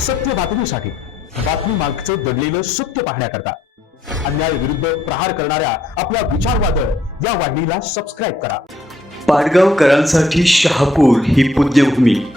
सत्य बातमीसाठी बातमी मागचं दडलेलं सत्य पाहण्याकरता अन्याय विरुद्ध प्रहार करणाऱ्या आपल्या विचारवादळ या वाहिनीला सबस्क्राईब करा. पाडगावकरांसाठी शहापूर ही पुण्यभूमी.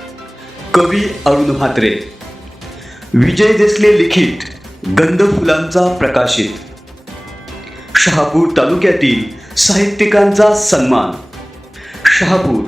कवी अरुण म्हात्रे. विजय देसले लिखित गंधफुलांचा प्रकाशित. शहापूर तालुक्यातील साहित्यिकांचा सन्मान. शहापूर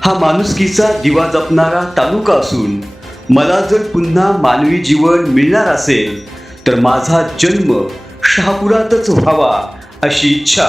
हा माणुसकीचा दिवा जपणारा तालुका असून मला जर पुन्हा मानवी जीवन मिळणार असेल तर माझा जन्म शहापुरातच व्हावा अशी इच्छा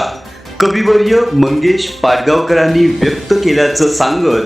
कविवर्य मंगेश पाडगावकरांनी व्यक्त केल्याचं सांगत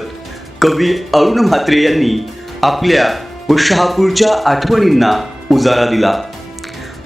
कवी अरुण म्हात्रे यांनी आपल्या व शहापूरच्या आठवणींना उजाळा दिला.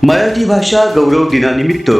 मराठी भाषा गौरव दिनानिमित्त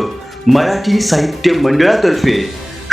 मराठी साहित्य मंडळातर्फे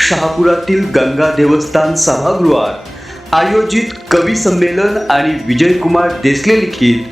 शहापुरातील गंगा देवस्थान सभागृहात आयोजित कवी संमेलन आणि विजयकुमार देसले लिखित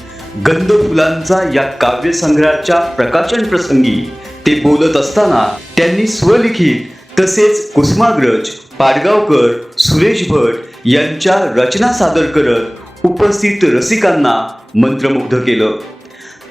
गंध फुलांचा या काव्यसंग्रहाच्या प्रकाशन प्रसंगी ते बोलत असताना त्यांनी स्वलिखित तसेच कुसुमाग्रज पाडगावकर सुरेश भट यांच्या रचना सादर करत उपस्थित रसिकांना मंत्रमुग्ध केलं.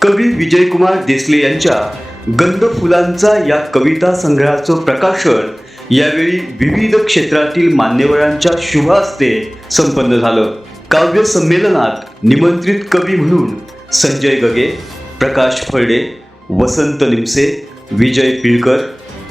कवी विजयकुमार देसले यांच्या गंध फुलांचा या कविता संग्रहाचं प्रकाशन यावेळी विविध क्षेत्रातील मान्यवरांच्या शुभ हस्ते संपन्न झालं. काव्य संमेलनात निमंत्रित कवी म्हणून संजय गगे प्रकाश फळडे वसंत निमसे विजय पिळकर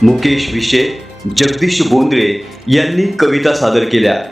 मुकेश विशे जगदीश बोंद्रे यांनी कविता सादर केल्या.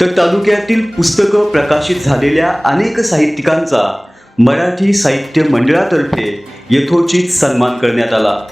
तर तालुक्यातील पुस्तकं प्रकाशित झालेल्या अनेक साहित्यिकांचा मराठी साहित्य मंडळातर्फे यथोचित सन्मान करण्यात आला.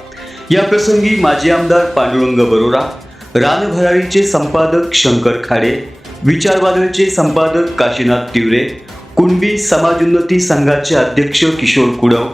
या प्रसंगी माजी आमदार पांडुरंग बरोरा रानभरारीचे संपादक शंकर खाडे विचारवादळचे संपादक काशीनाथ तिवरे कुणबी समाजोन्नती संघाचे अध्यक्ष किशोर कुडव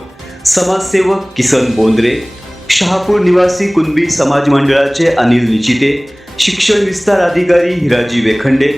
समाजसेवक किसन बोंद्रे शहापूर निवासी कुणबी समाज मंडळाचे अनिल निचिते शिक्षण विस्तार अधिकारी हिराजी वेखंडे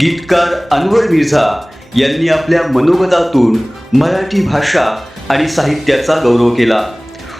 गीतकार अनवर मिर्झा यांनी आपल्या मनोगतातून मराठी भाषा आणि साहित्याचा गौरव केला.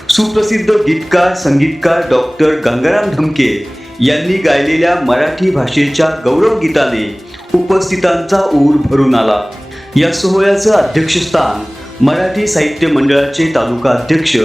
सुप्रसिद्ध गीतकार संगीतकार डॉक्टर गंगाराम ढमके यांनी गायलेल्या मराठी भाषेच्या गौरव गीताने उपस्थितांचा ऊर भरून आला. या सोहळ्याचं अध्यक्षस्थान मराठी साहित्य मंडळाचे तालुका अध्यक्ष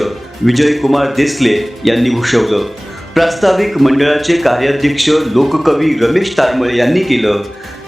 विजयकुमार देसले यांनी भूषवलं. प्रास्ताविक मंडळाचे कार्याध्यक्ष लोककवी रमेश तारमळे यांनी केलं.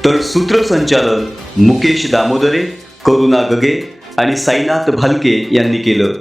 तर सूत्रसंचालन मुकेश दामोदरे करुणा गगे आणि साईनाथ भालके यांनी केलं.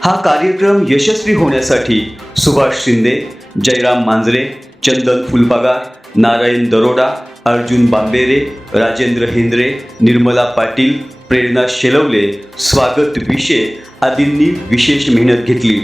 हा कार्यक्रम यशस्वी होण्यासाठी सुभाष शिंदे जयराम मांजरे चंदन फुलबागा नारायण दरोडा अर्जुन बांबेरे राजेंद्र हेंद्रे निर्मला पाटील प्रेरणा शेलवले स्वागत विशे आदींनी विशेष मेहनत घेतली.